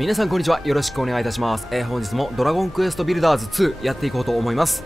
皆さんこんにちは。よろしくお願いいたします、えー本日もドラゴンクエストビルダーズ2やっていこうと思います。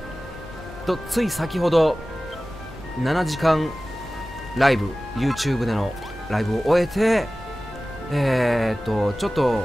とつい先ほど7時間ライブ YouTube でのライブを終えてえー、っとちょっと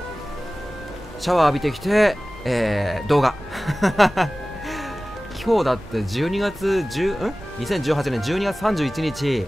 シャワー浴びてきて、えー、動画。今日だって12月10ん？2018年12月31日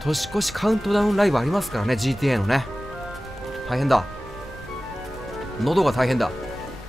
年越しカウントダウンライブありますからね。GTA のね。大変だ。喉が大変だ。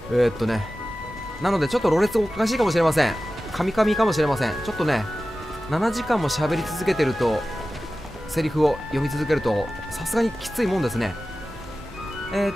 えー、っとね。なのでちょっとろれつおかしいかもしれません。カミカミかもしれません。ちょっとね7時間も喋り続けてるとセリフを読み続けるとさすがにきついもんですね。えー、っ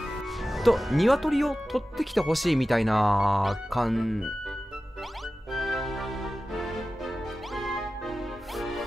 と鶏を取ってきてほしいみたいな感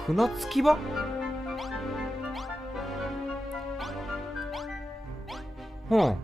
船着き場？うん。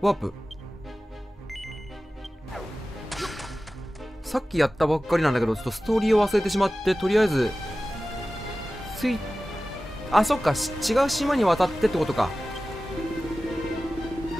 ワープ。さっきやったばっかりなんだけどちょっとストーリーを忘れてしまってとりあえずついあそっか違う島に渡ってってことか。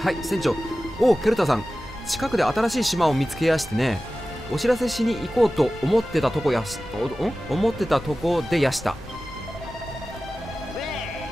はい船長。おうケルタさん。近くで新しい島を見つけやしてね。お知らせしに行こうと思ってたとこやしお思ってたとこでやした。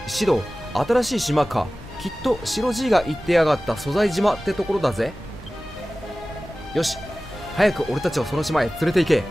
シド新しい島か。きっと白 G が言ってやがった素材島ってところだぜ。よし早く俺たちをその島へ連れて行け。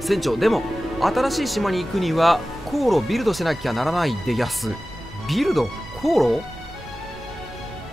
船長でも新しい島に行くには航路ビルドしなきゃならないでやす。ビルド？航路？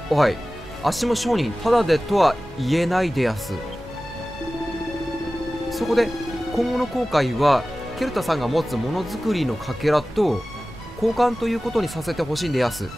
おい足も商人ただでとは言えないでやす。そこで今後の航海はケルタさんが持つものづくりのかけらと交換ということにさせてほしいんでやす。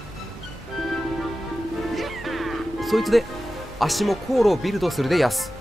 そいつで足も航路をビルドするでやす。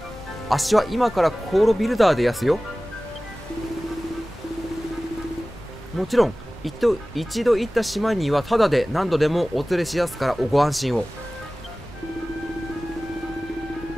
足は今から航路ビルダーでやすよ。もちろん一度一度行った島にはタダで何度でもお連れしやすからご安心を。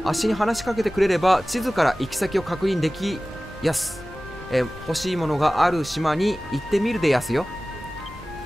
足に話しかけてくれれば地図から行き先を確認できやす、え欲しいものがある島に行ってみるでやすよ。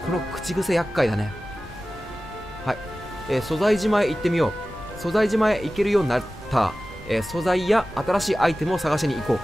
この口癖厄介だね。はい、えー素材島へ行ってみよう。素材島へ行けるようになった、えー素材や新しいアイテムを探しに行こう。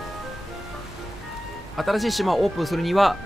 新しい島をオープンするには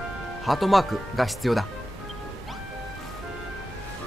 ハートマークが必要だ。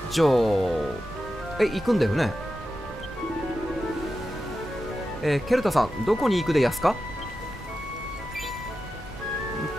じゃあえ行くんだよね？えーケルタさんどこに行くでやすか？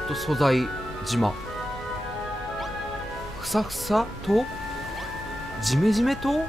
うんと素材島ふさふさと？ジメジメと？ん？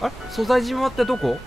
あれ？素材島ってどこ？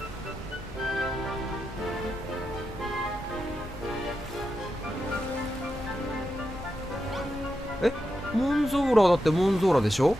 え？モンゾーラだってモンゾーラでしょ？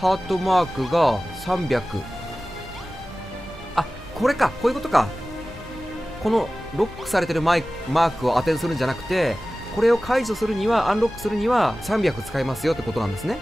ハートマークが300これかこういうことか。このロックされてるマイマークを当てするんじゃなくてこれを解除するにはアンロックするには300使いますよってことなんですね。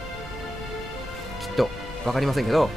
きっと。分かりませんけど。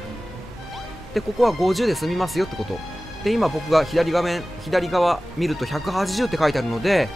でここは50で済みますよってこと。で今僕が左画面左側見ると180って書いてあるので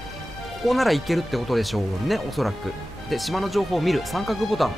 ここならいけるってことでしょうねおそらく。で島の情報を見る。三角ボタン。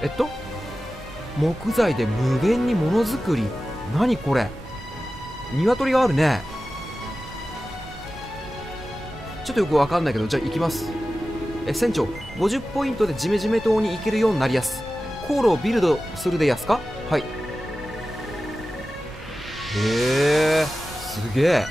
えっと？木材で無限にものづくり。何これ？鶏があるね。ちょっとよくわかんないけどじゃあ行きます。え船長50ポイントでジメジメ島に行けるようになりやす。航路をビルドするでやすか？はい。へえすげえ。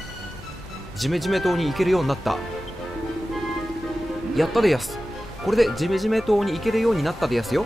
ジメジメ島に行けるようになった。やったでやす。これでジメジメ島に行けるようになったでやすよ。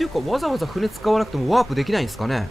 っていうかわざわざ船使わなくてもワープできないんですかね？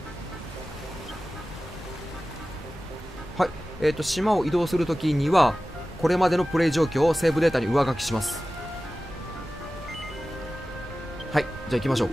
はい。えっ、と島を移動するときにはこれまでのプレイ状況をセーブデータに上書きします。はい。じゃあ行きましょう。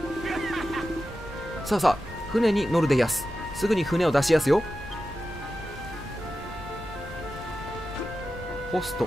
さあさあ船に乗るでやす。すぐに船を出しやすよ。ホスト。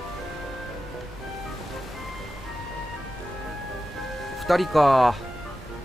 2人か。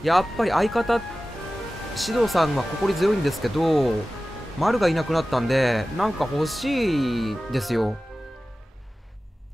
やっぱり相方指導さんは心強いんですけど丸がいなくなったんでなんか欲しいですよ。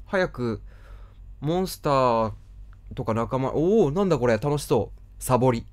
早くモンスターとか仲間おおなんだこれ楽しそう。サボり。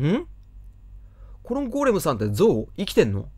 ん？このゴーレムさんってゾウ？生きてんの？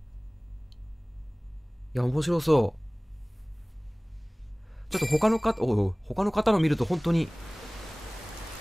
いや面白そう。ちょっと他の方、お他の方の見ると本当に、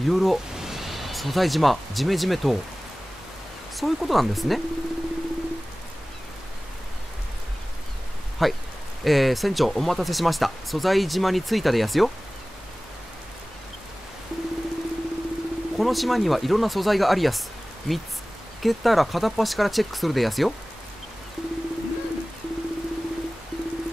いろいろ素材島、ジメジメと、そういうことなんですね。はい。えー、船長、お待たせしました。素材島に着いたでやすよ。この島にはいろんな素材がありやす。見つけたら片っ端からチェックするでやすよ。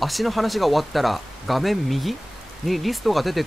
足の話が終わったら画面右にリストが出て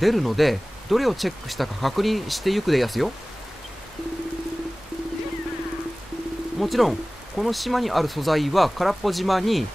出るのでどれをチェックしたか確認していくでやすよ。もちろんこの島にある素材は空っぽ島に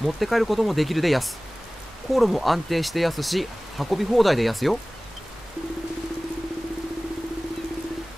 持って帰ることもできるでやす。航路も安定してやすし運び放題でやすよ。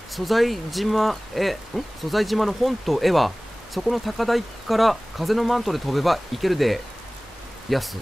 素材島へん？素材島の本島へはそこの高台から風のマントで飛べば行けるでやす。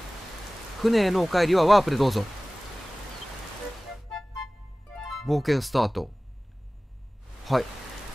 船へのお帰りはワープでどうぞ。冒険スタート。はい、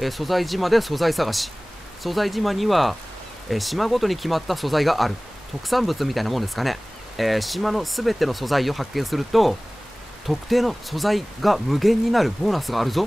えー、素材島で素材探し。素材島には、えー、島ごとに決まった素材がある。特産物みたいなもんですかね、えー、島の全ての素材を発見すると特定の素材が無限になるボーナスがあるぞ。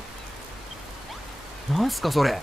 なんすかそれ。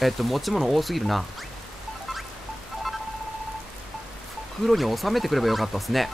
えっと持ち物多すぎるな。袋に収めてくればよかったっすね。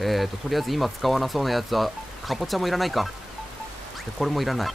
えーととりあえず今使わなそうなやつはかぼちゃもいらないか。でこれもいらない。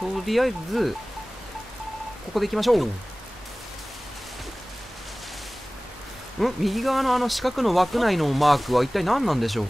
とりあえずここでいきましょう。ん？右側のあの四角の枠内のマークは一体何なんでしょう？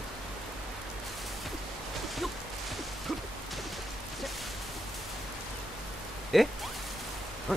え？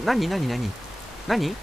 何何何？何？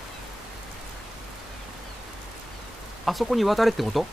あそこに渡れってこと？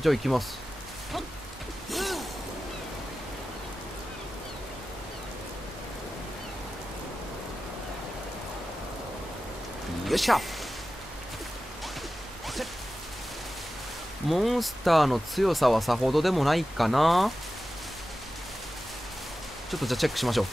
じゃあ行きます。よっしゃ。モンスターの強さはさほどでもないかな。ちょっとじゃあチェックしましょう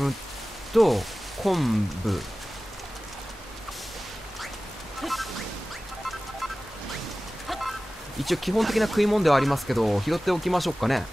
うんと昆布。一応基本的な食い物ではありますけど拾っておきましょうかね。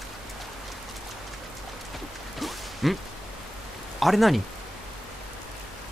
ん？あれ何？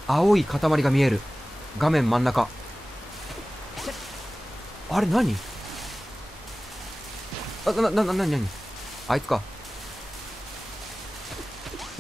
青い塊が見える。画面真ん中。あれ何？あななななにあいつか。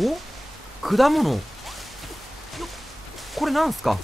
お？果物？これなんすか？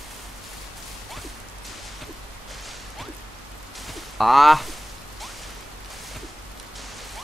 ああ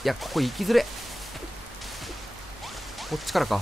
いやここ行きづれ。こっちからか。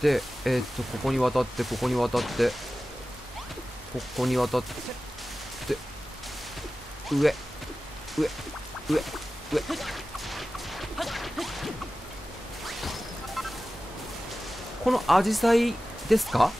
でえー、っとここに渡ってここに渡って。ここに渡って。上上。上。上。このアジサイですか？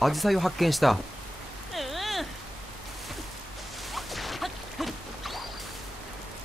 アジサイを発見した。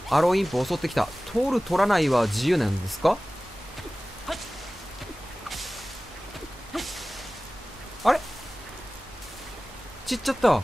アローインプ襲ってきた。通る取らないは自由なんですか？あれ？散っちゃった。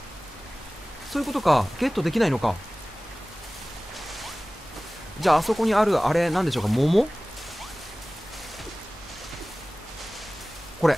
そういうことか。ゲットできないのか。じゃああそこにあるあれなんでしょうか？桃これ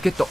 ゲット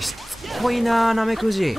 しつこいなナメクジ。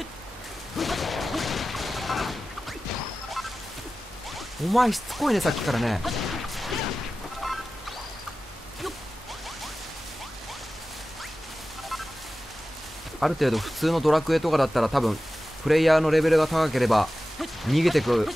お前しつこいねさっきからね。ある程度普通のドラクエとかだったら多分プレイヤーのレベルが高ければ逃げてく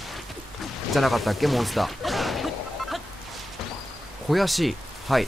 じゃなかったっけモンスター。肥やしい。はい。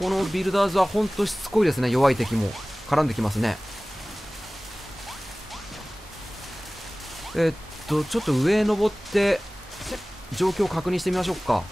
このビルダーズはほんとしつこいですね弱い敵も。絡んできますね。えっとちょっと上登って状況を確認してみましょうか。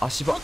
足場。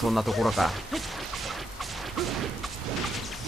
そんなところから。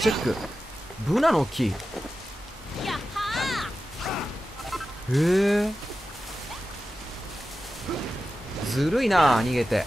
チェック。ブナの木。へえ。ずるいな逃げて。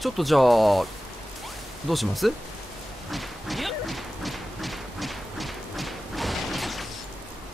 ちょっとじゃあどうします？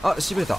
あしびれた。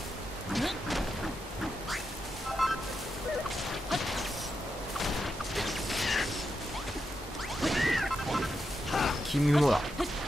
君もだ。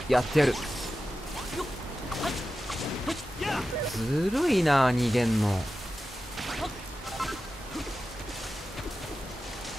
やってやる。ずるいな逃げんの。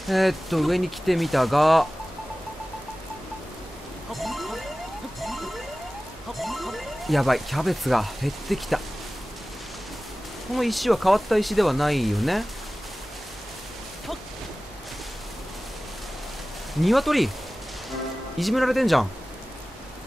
えー、っと上に来てみたが。やばいキャベツが減ってきた。この石は変わった石ではないよね。鶏？いじめられてんじゃん。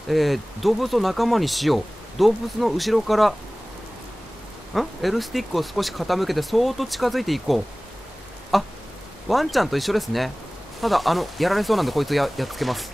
えー、動物を仲間にしよう。動物の後ろから L スティックを少し傾けてそーっと近づいていこう。あワンちゃんと一緒ですね。ただあのやられそうなんでこいつややっつけます。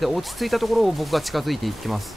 で落ち着いたところを僕が近づいていきます。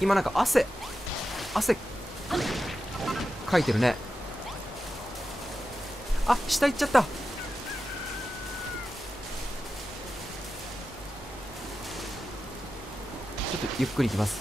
今なんか汗。汗。かいてるね。あ下行っちゃったちょっとゆっくり行きます。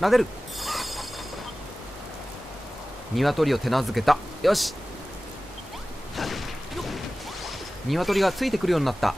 撫でる。鶏を手なずけた。よし。鶏がついてくるようになった。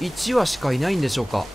1羽しかいないんでしょうか。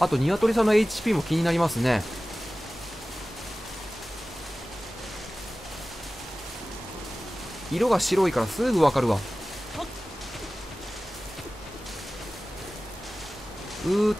あと鶏さんの HP も気になりますね。色が白いからすぐわかるわ。うーっ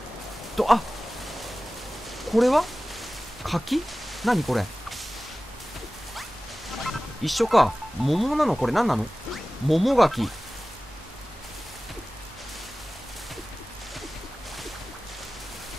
とあこれは？柿？何これ？一緒か。桃なのこれ？何なの？桃柿。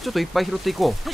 ちょっといっぱい拾っていこう。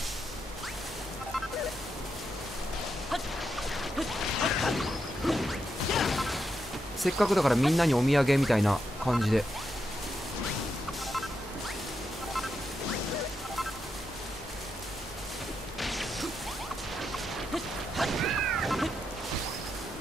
せっかくだからみんなにお土産みたいな感じで。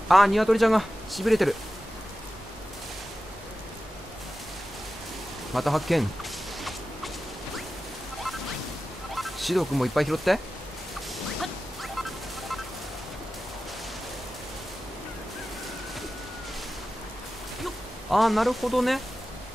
あーニワトリちゃんがしびれてる。また発見。シド君もいっぱい拾って。ああなるほどね。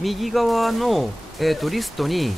右側の、えーと、リストに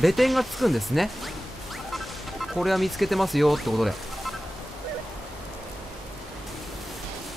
レ点がつくんですね。これは見つけてますよってことで。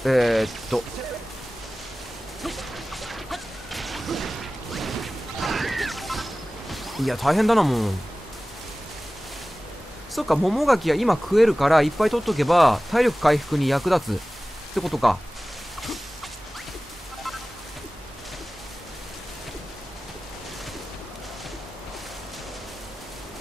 えー、っと。いや大変だなもう。そっか桃柿は今食えるからいっぱい取っとけば体力回復に役立つってことか。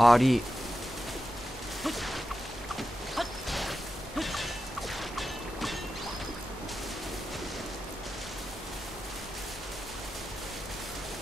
あり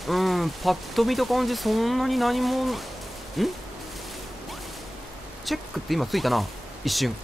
うんパッと見た感じそんなに何もん？チェックって今ついたな。一瞬。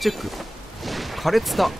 チェック。苛烈だ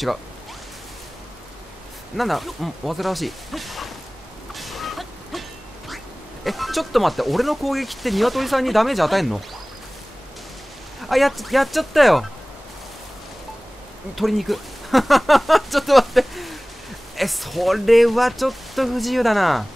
違う。なんだうん煩わしい。えちょっと待って俺の攻撃って鶏さんにダメージ与えんの？あやっやっちゃったよ。鶏肉 ちょっと待って。えそれはちょっと不自由だな。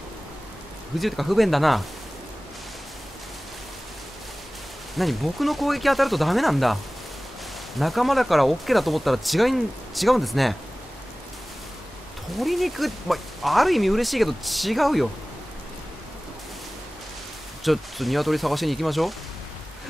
不自由とか不便だな。何僕の攻撃当たるとダメなんだ。仲間だから OK だと思ったら違い違うんですね。鶏肉、まあ、ある意味嬉しいけど違うよ。ちょっと鶏探しに行きましょう。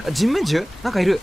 あ人面獣？なんかいる。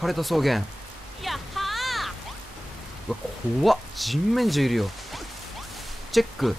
枯れた草原。うわ怖っ。人面獣いるよ。チェック。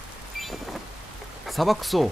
砂漠そう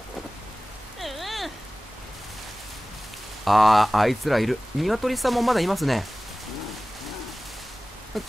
あーあいつらいる。鶏さんもまだいますね。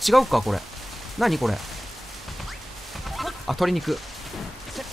違うかこれ。何これ。あ鶏肉。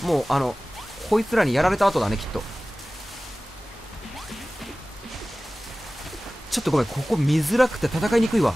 もうあのこいつらにやられた後だねきっと。ちょっとごめんここ見づらくて戦いにくいわ。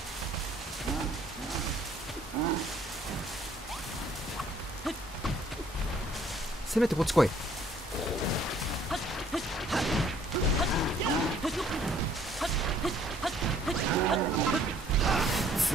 せめてこっち来い。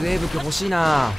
杖武器欲しいな。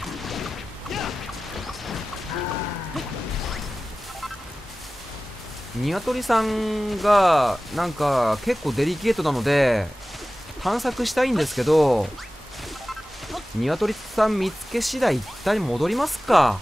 ニワトリさんがなんか結構デリケートなので探索したいんですけどニワトリさん見つけ次第一旦戻りますか。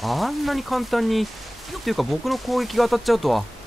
あんなに簡単にっていうか僕の攻撃が当たっちゃうとは。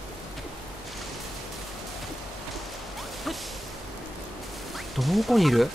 どこにいる？ん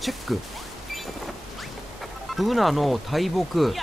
チェック。ブナの大木。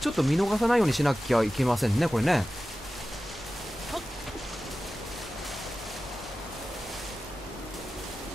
ちょっと見逃さないようにしなきゃいけませんねこれね。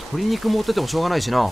鶏肉持っててもしょうがないしな。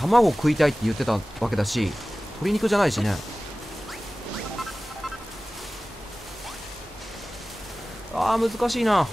卵食いたいって言ってたわけだし鶏肉じゃないしね。あー難しいな。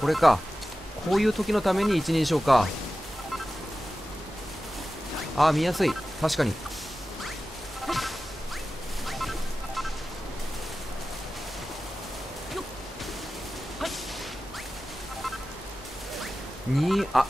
これか。こういう時のために一人称か。ああ見やすい。確かに。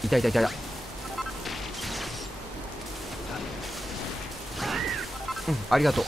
いたいたいたうんありがとう。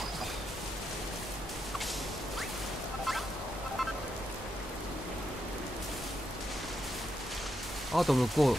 あと向こ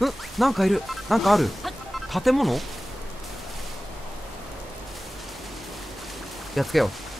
う。うんなんかいる。なんかある。建物？やっつけよう。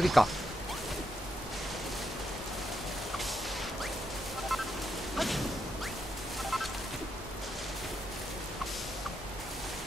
これでいいか。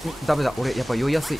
んダメだ。俺やっぱ酔いやすい。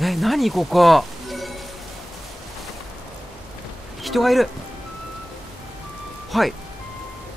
え何ここ。人がいる。はい。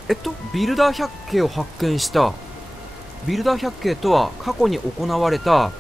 えっとビルダー百景を発見した。ビルダー百景とは過去に行われた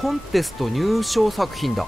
コンテスト入賞作品だ。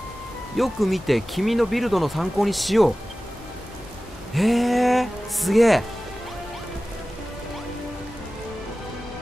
よく見て君のビルドの参考にしよう。へえすげえ。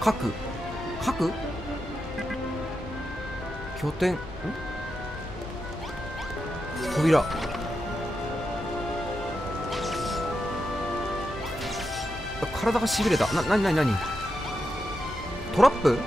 書く。書く？拠点？ん？扉。体がしびれた。な、なになになに？トラップ？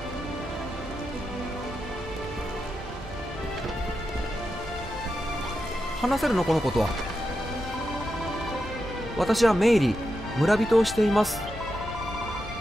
話せるの？この子とは。私はメイリー村人をしています。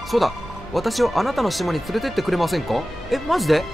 そうだ。私をあなたの島に連れてってくれませんか？えマジで？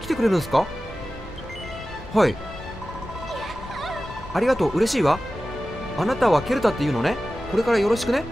来てくれるんですか？はい。ありがとう。嬉しいわ。あなたはケルタっていうのね？これからよろしくね？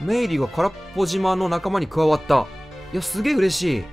メイリーが空っぽ島の仲間に加わった。いやすげえ嬉しい。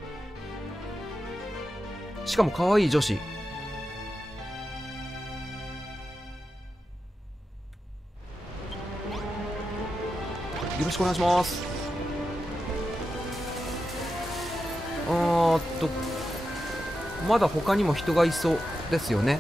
しかも可愛い女子。よろしくお願いします。あーっとまだ他にも人がいそうですよね。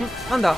ん？なんだ？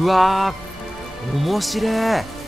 うわー面白い。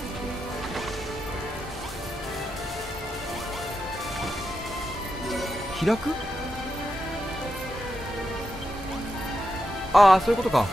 開く？ああそういうことか。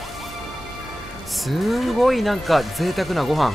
すごいなんか贅沢なご飯。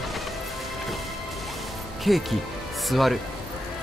ケーキ座る。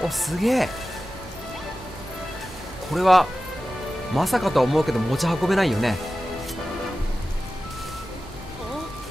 おすげえ。これはまさかとは思うけど持ち運べないよね。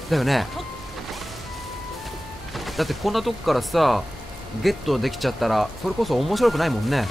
だよね。だってこんなとこからさゲットできちゃったらそれこそ面白くないもんね。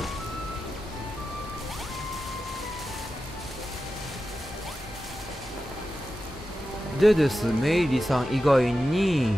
でですメイリさん以外にん？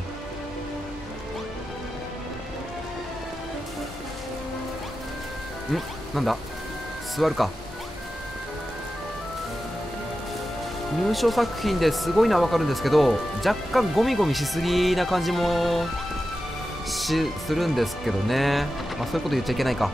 なんだ？座るか。入賞作品ですごいのはわかるんですけど若干ゴミゴミしすぎな感じもしするんですけどね。まあそういうこと言っちゃいけないか。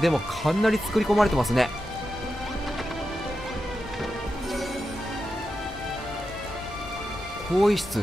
でもかなり作り込まれてますね。更衣室。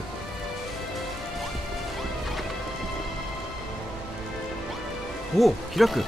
おお開く。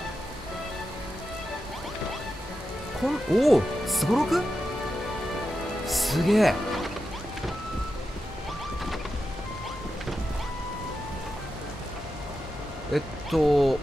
こんおおすごろく？すげえ。えっと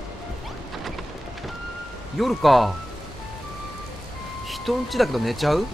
夜か。人んちだけど寝ちゃう？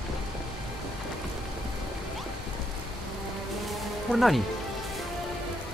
これ何？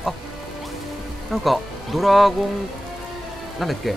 あなんかドラゴンなんだっけ？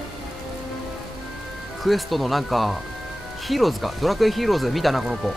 クエストのなんかヒーローズか？ドラクエヒーローズ見たなこの子。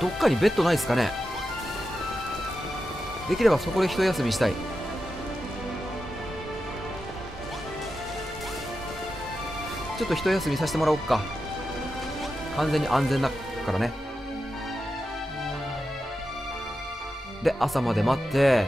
どっかにベッドないですかね？できればそこで一休みしたい。ちょっと一休みさせてもらおうか。完全に安全だからね。で朝まで待って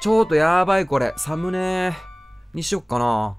ちょっとやばいこれサムネにしよっかな。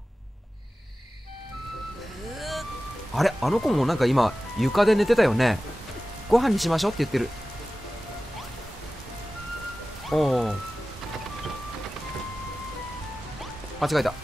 あれあの子もなんか今床で寝てたよね。ご飯にしましょうって言ってる。おお間違えた。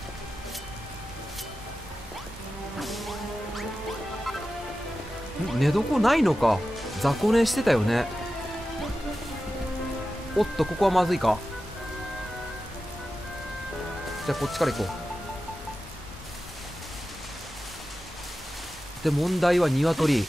寝床ないのか。雑魚寝してたよね。おっとここはまずいか。じゃあこっちから行こう。で問題は鶏。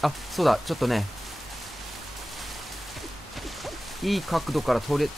あそうだちょっとね。いい角度から通れ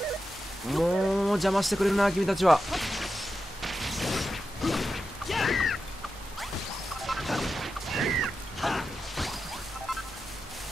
もう邪魔してくれるな君たちは。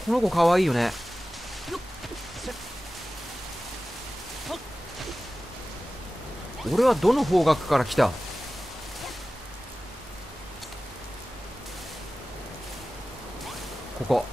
この子かわいいよね。俺はどの方角から来た？ここ。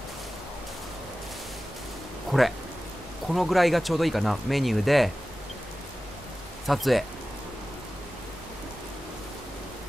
これ。このぐらいがちょうどいいかな。メニューで。撮影。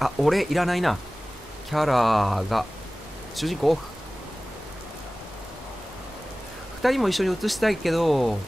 あ俺いらないな。キャラが。主人公？オフ2人も一緒に写したいけど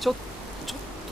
ちょ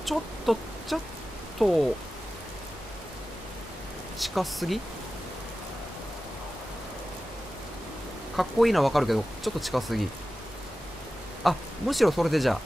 ちょっとちょっと近すぎ？かっこいいのはわかるけどちょっと近すぎ。あむしろそれでじゃあ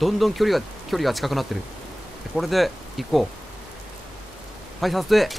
どんどん距離が距離が近くなってる。これで行こう。はい撮影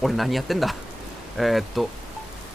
俺何やってんだ？え、っと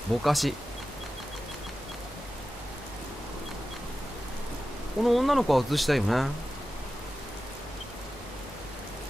ぼかし。この女の子は映したいよね。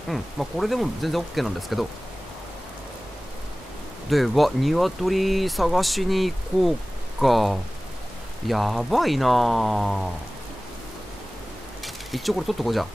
うんまあこれでも全然 OK なんですけど。では鶏探しに行こうか。やばいな。一応これ取っとこうじゃ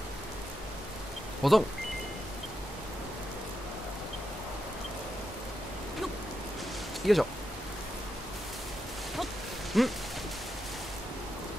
保存。よいしょ。ん。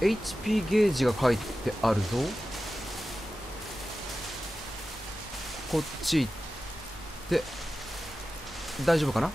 HP ゲージが書いてあるぞ。こっち行って。大丈夫かな？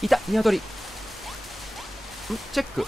いた！ニワトリん？チェック。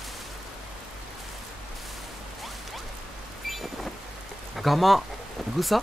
ガマ。グサ？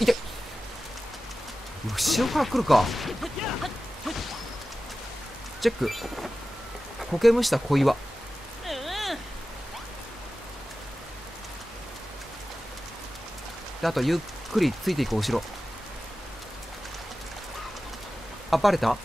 いて！後ろから来るかチェック。苔むした小岩。であとゆっくりついていく後ろあバレた？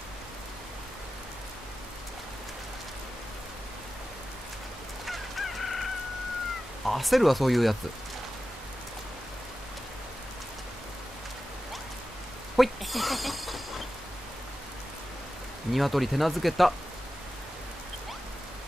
焦るわそういうやつ。ほい。鶏手なずけた。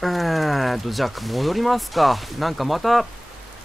えーとじゃあ戻りますか。なんかまた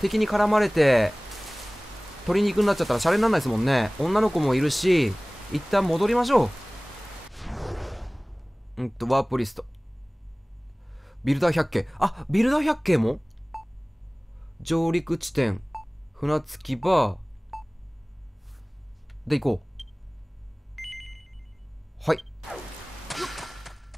敵に絡まれて鶏肉になっちゃったらシャレにならないですもんね。女の子もいるし一旦戻りましょう。うんとワープリスト。ビルダー百景。あビルダー百景も？上陸地点船着き場。で行こうはい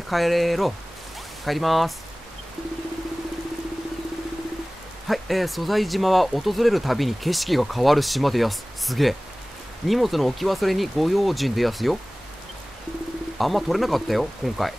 で帰れろ。帰ります。はいえー、素材島は訪れるたびに景色が変わる島でやす。すげえ。荷物の置き忘れにご用心でやすよ。あんま取れなかったよ今回。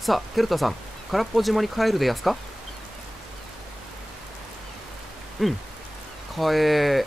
さあケルタさん空っぽ島に帰るでやすか？うん。帰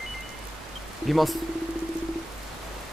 ります。ち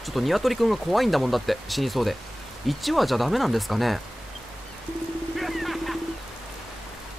ょっとニワトリくんが怖いんだもんだって死にそうで。1羽じゃダメなんですかね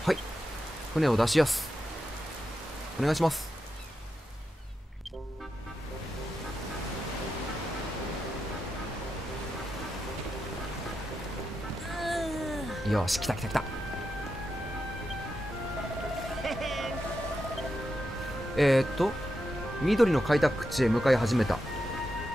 はい船を出しやす。お願いします。よし来た来た来た。えー、っと緑の開拓地へ向かい始めた。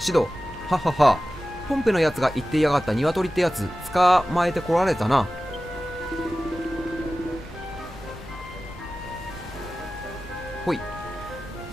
指導ははは。ポンペのやつが言っていやがった鶏ってやつ捕まえてこられたな。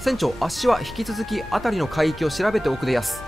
船長あっしは引き続き辺りの海域を調べておくでやす。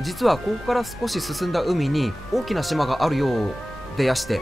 実はここから少し進んだ海に大きな島があるようでやして。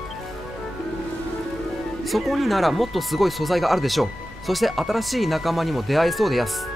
そこにならもっとすごい素材があるでしょう。そして新しい仲間にも出会えそうでやす。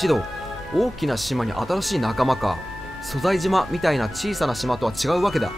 指導大きな島に新しい仲間か。素材島みたいな小さな島とは違うわけだ。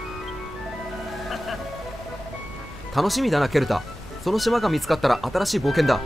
楽しみだなケルタ。その島が見つかったら新しい冒険だ。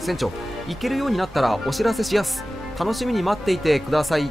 船長行けるようになったらお知らせしやす。楽しみに待っていてください。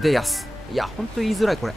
でやす。いやほんと言いづらいこれ。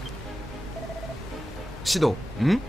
指導ん？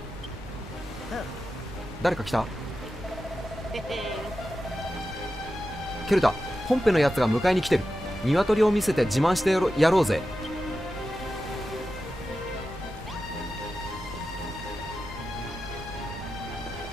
誰か来た？ケルタポンペのやつが迎えに来てる。鶏を見せて自慢してやろやろうぜ。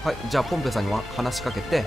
はいじゃあポンペさんに話しかけて。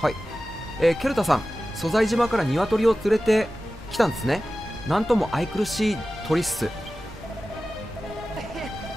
はい。えー、ケルタさん素材島から鶏を連れてきたんですね。なんとも愛くるしい鳥っす。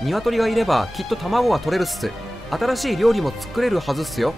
鶏がいればきっと卵が取れるっす。新しい料理も作れるはずっすよ。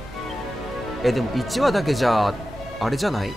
えでも1話だけじゃあれじゃない？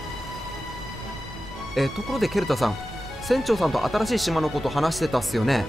えところでケルタさん船長さんと新しい島のこと話してたっすよね。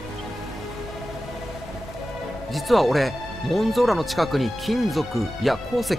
実は俺モンゾーラの近くに金属や鉱石っ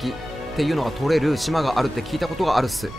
ていうのが取れる島があるって聞いたことがあるっす。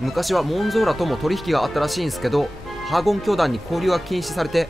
昔はモンゾーラとも取引があったらしいんですけどハーゴン教団に交流が禁止されて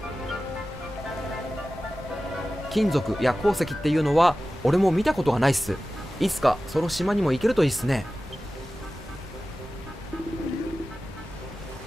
金属や鉱石っていうのは俺も見たことがないっす。いつかその島にも行けるといいっすね。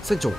船長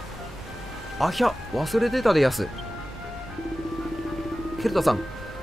あひゃ忘れてたでやす。ケルタさん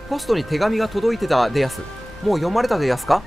ポストに手紙が届いてたでやす。もう読まれたでやすか？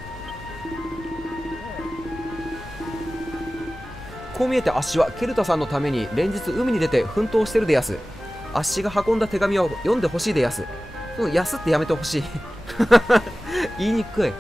こう見えてあっしはケルタさんのために連日海に出て奮闘してるでやす。あっしが運んだ手紙を読んでほしいでやす。そのやすってやめてほしい。言いにくい。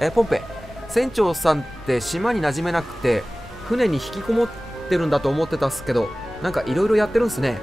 えポンペ船長さんって島に馴染めなくて船に引きこもってるんだと思ってたっすけどなんかいろいろやってるんすね。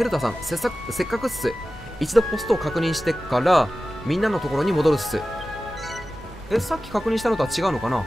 ケルタさんせっさせっかくっす。一度ポストを確認してからみんなのところに戻るっす。えさっき確認したのとは違うのかな？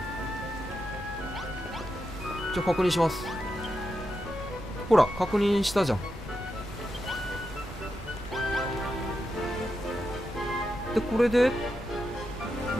じゃあ確認します。ほら確認したじゃん。でこれで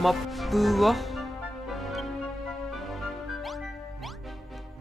マップは？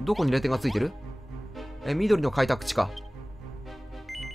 どこにレ点がついてる？え緑の開拓地か。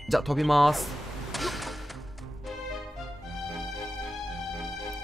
じゃあ飛びます。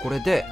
これで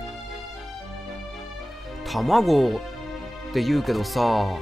卵って言うけどさ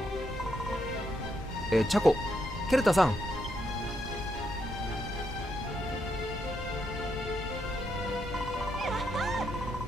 えー、チャコケルタさん。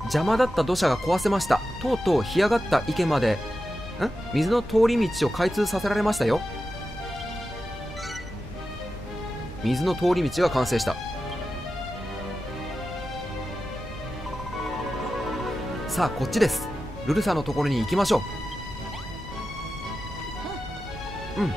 邪魔だった土砂が壊せました。とうとう干上がった池までん？水の通り道を開通させられましたよ。水の通り道が完成した。さあこっちです。ルルさんのところに行きましょう。うん。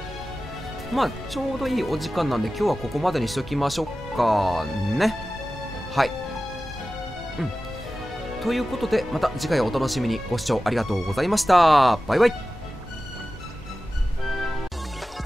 まあちょうどいいお時間なんで今日はここまでにしときましょうかね。はい。うん。ということでまた次回お楽しみに。ご視聴ありがとうございました。バイバイ。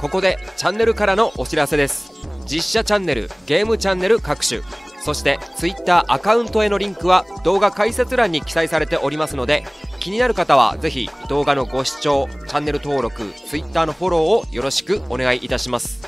ここでチャンネルからのお知らせです。実写チャンネルゲームチャンネル各種。そして Twitter アカウントへのリンクは動画解説欄に記載されておりますので気になる方はぜひ動画のご視聴チャンネル登録 Twitter のフォローをよろしくお願いいたします。